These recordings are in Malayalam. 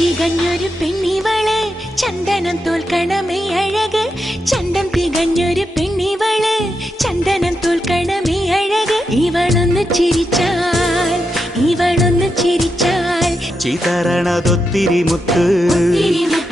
തികഞ്ഞൊരു പെണ്ണിവളെ. ചന്ദനം തോൽക്കണമേ അഴക്. ചന്തം തികഞ്ഞൊരു പെണ്ണിവളെ. ചന്ദനം തോൽക്കണമേ അഴക്. ഇവളൊന്ന് ചിരിച്ചാൽ ഇവളൊന്ന് ചിരിച്ചാൽ. ചിതറണതൊത്തിരി മുത്ത്.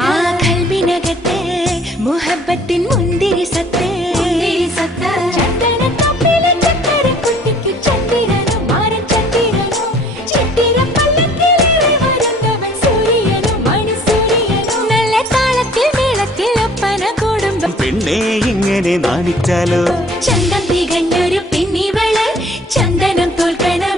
మాణిక్యాలు చందన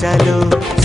चलो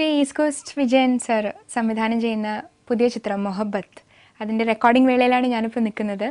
Shri east coast Vijayan sir സംവിധാനം ചെയ്യുന്ന പുതിയ ചിത്രം മൊഹബത്ത്. അതിന്റെ റെക്കോർഡിംഗ് വേളയിലാണ് ഞാനിപ്പോൾ നിൽക്കുന്നത്.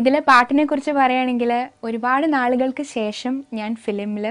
ഇതിലെ പാട്ടിനെ കുറിച്ച് പറയുകയാണെങ്കിൽ ഒരുപാട് നാളുകൾക്ക് ശേഷം ഞാൻ ഫിലിമിൽ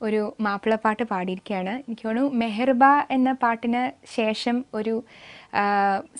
ഒരു മാപ്പിളപ്പാട്ട് പാടിയിരിക്കുകയാണ്. എനിക്ക് തോന്നുന്നു മെഹർബ എന്ന പാട്ടിന് ശേഷം ഒരു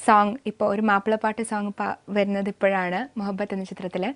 സോങ് ഇപ്പോൾ ഒരു മാപ്പിളപ്പാട്ട് സോങ് വരുന്നത് ഇപ്പോഴാണ് മൊഹബത്ത് എന്ന ചിത്രത്തിൽ.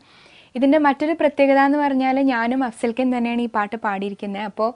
ഇതിന്റെ മറ്റൊരു പ്രത്യേകത എന്ന് പറഞ്ഞാൽ ഞാനും അഫ്സൽക്കും തന്നെയാണ് ഈ പാട്ട് പാടിയിരിക്കുന്നത് അപ്പോൾ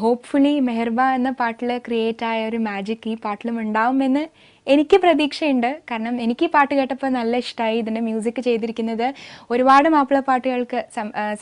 ഹോപ്പ്ഫുള്ളി മെഹർബ എന്ന പാട്ടിൽ ക്രിയേറ്റ് ആയ ഒരു മാജിക് ഈ പാട്ടിലും ഉണ്ടാവുമെന്ന് എനിക്ക് പ്രതീക്ഷയുണ്ട്. കാരണം എനിക്ക് ഈ പാട്ട് കേട്ടപ്പോൾ നല്ല ഇഷ്ടമായി ഇതിന്റെ മ്യൂസിക് ചെയ്തിരിക്കുന്നത്. ഒരുപാട് മാപ്പിള പാട്ടുകൾക്ക്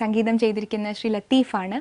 സംഗീതം ചെയ്തിരിക്കുന്ന ശ്രീ ലത്തീഫാണ്.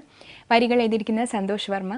വരികൾ എഴുതിയിരിക്കുന്നത് സന്തോഷ് വർമ്മ.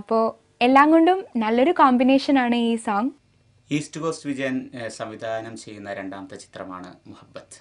അപ്പോൾ എല്ലാം കൊണ്ടും നല്ലൊരു കോമ്പിനേഷനാണ് ഈ സോങ് ഈസ്റ്റ് കോസ്റ്റ് വിജയൻ സംവിധാനം ചെയ്യുന്ന രണ്ടാമത്തെ ചിത്രമാണ് മുഹബത്ത്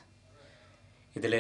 ഇതിൽ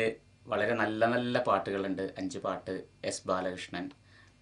വളരെ നല്ല നല്ല പാട്ടുകളുണ്ട്. അഞ്ച് പാട്ട് എസ് ബാലകൃഷ്ണൻ.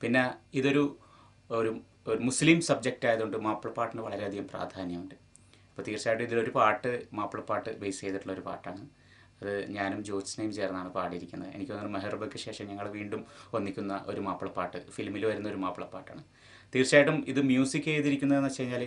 പിന്നെ ഇതൊരു ഒരു ഒരു മുസ്ലിം സബ്ജക്റ്റ് ആയതുകൊണ്ട് മാപ്പിളപ്പാട്ടിന് വളരെയധികം പ്രാധാന്യമുണ്ട്. അപ്പോൾ തീർച്ചയായിട്ടും ഇതിലൊരു പാട്ട് മാപ്പിളപ്പാട്ട് ബേസ് ചെയ്തിട്ടുള്ള ഒരു പാട്ടാണ്. അത് ഞാനും ജ്യോത്സ്നയും ചേർന്നാണ് പാടിയിരിക്കുന്നത്. എനിക്ക് തോന്നുന്നു മെഹർബയ്ക്ക് ശേഷം ഞങ്ങൾ വീണ്ടും ഒന്നിക്കുന്ന ഒരു മാപ്പിളപ്പാട്ട് ഫിലിമിൽ വരുന്ന ഒരു മാപ്പിളപ്പാട്ടാണ്. തീർച്ചയായിട്ടും ഇത് മ്യൂസിക് ചെയ്തിരിക്കുന്നതെന്ന് വെച്ച് കഴിഞ്ഞാൽ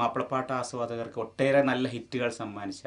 മാപ്പിളപ്പാട്ട് ആസ്വാദകർക്ക് ഒട്ടേറെ നല്ല ഹിറ്റുകൾ സമ്മാനിച്ച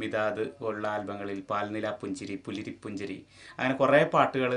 മിതാദ് പോലുള്ള ആൽബങ്ങളിൽ പാൽനില പുഞ്ചിരി പുലിരിപ്പുഞ്ചിരി അങ്ങനെ കുറേ പാട്ടുകൾ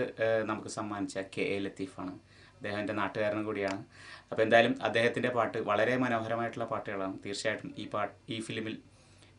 നമുക്ക് സമ്മാനിച്ച കെ എ ലത്തീഫാണ്. അദ്ദേഹം എന്റെ നാട്ടുകാരനും കൂടിയാണ്. അപ്പോൾ എന്തായാലും അദ്ദേഹത്തിന്റെ പാട്ട് വളരെ മനോഹരമായിട്ടുള്ള പാട്ടുകളാണ്. തീർച്ചയായിട്ടും ഈ പാട്ട് ഈ ഫിലിമിൽ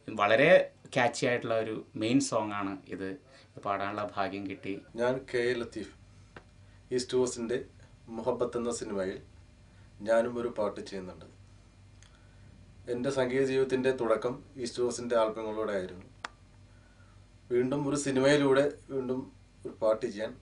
വളരെ ക്യാച്ചി ആയിട്ടുള്ള ഒരു മെയിൻ സോങ് ആണ് ഇത്. പാടാനുള്ള ഭാഗ്യം കിട്ടി. ഞാൻ കെ എ ലത്തീഫ് ഈ മുഹബത്ത് എന്ന സിനിമയിൽ ഞാനും ഒരു പാട്ട് ചെയ്യുന്നുണ്ട്. എന്റെ സംഗീത ജീവിതത്തിന്റെ തുടക്കം ഈ കോസ്റ്റിന്റെ ആൽബങ്ങളോടെ ആയിരുന്നു. വീണ്ടും ഒരു സിനിമയിലൂടെ വീണ്ടും ഒരു പാട്ട് ചെയ്യാൻ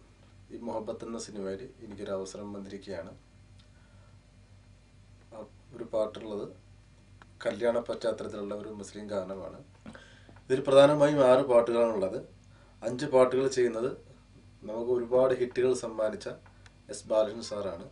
ഈ മുഹബത്ത് എന്ന സിനിമയിൽ എനിക്കൊരു അവസരം വന്നിരിക്കുകയാണ് ഒരു പാട്ടുള്ളത് കല്യാണ പശ്ചാത്തലത്തിലുള്ള ഒരു മുസ്ലിം ഗാനമാണ്. ഇതിൽ പ്രധാനമായും ആറ് പാട്ടുകളാണുള്ളത്. അഞ്ച് പാട്ടുകൾ ചെയ്യുന്നത് നമുക്ക് ഒരുപാട് ഹിറ്റുകൾ സമ്മാനിച്ച എസ് ബാലകൃഷ്ണൻ സാറാണ്.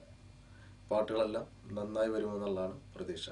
പാട്ടുകളെല്ലാം നന്നായി വരുമെന്നുള്ളതാണ് പ്രതീക്ഷ.